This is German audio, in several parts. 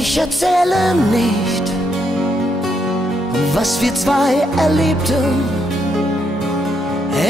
Ich erzähle nicht, was wir zwei erlebten.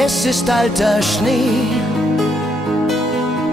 Es ist alter Schnee,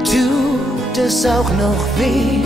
tut es auch noch weh.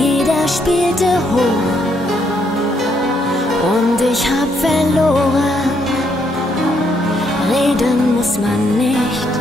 Jeder spielte hoch und ich hab verloren. Reden muss man nicht,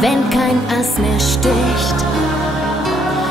wenn kein Ass mehr sticht.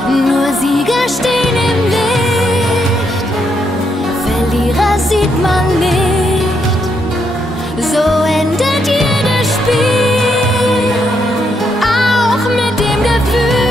Nur Sieger stehen im Licht, Verlierer sieht man nicht. So endet jedes Spiel, auch mit dem Gefühl.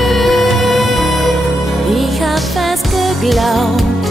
Ich hab fest geglaubt,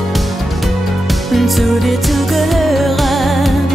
zu dir zu gehören.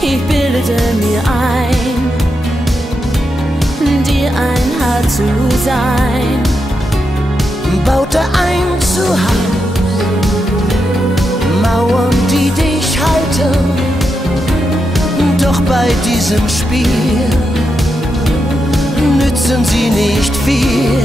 Ich bildete mir ein, dir ein Halt zu sein. Baute ein Zuhause, Mauern, die dich halten. Doch bei diesem Spiel nützen sie nicht viel.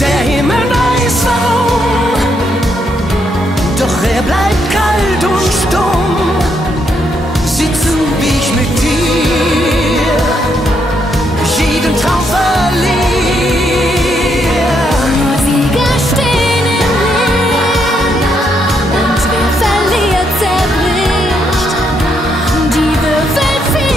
Der Himmel weiß warum, doch er bleibt kalt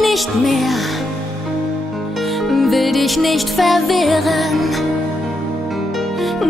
nicht mehr, will dich nicht verwirren.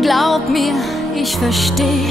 Glaub mir, ich versteh.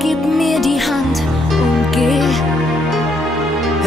Gib mir die Hand und geh.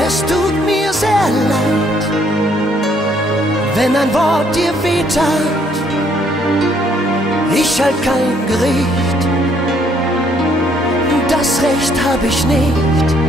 Es tut mir sehr leid, wenn ein Wort dir wehtat. Ich halt kein Gericht, das Recht hab ich nicht.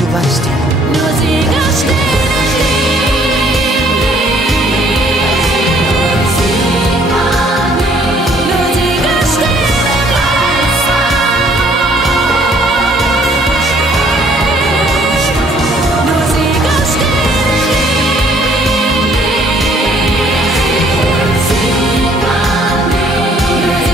Du weißt. Ja, Nur Sieger stehen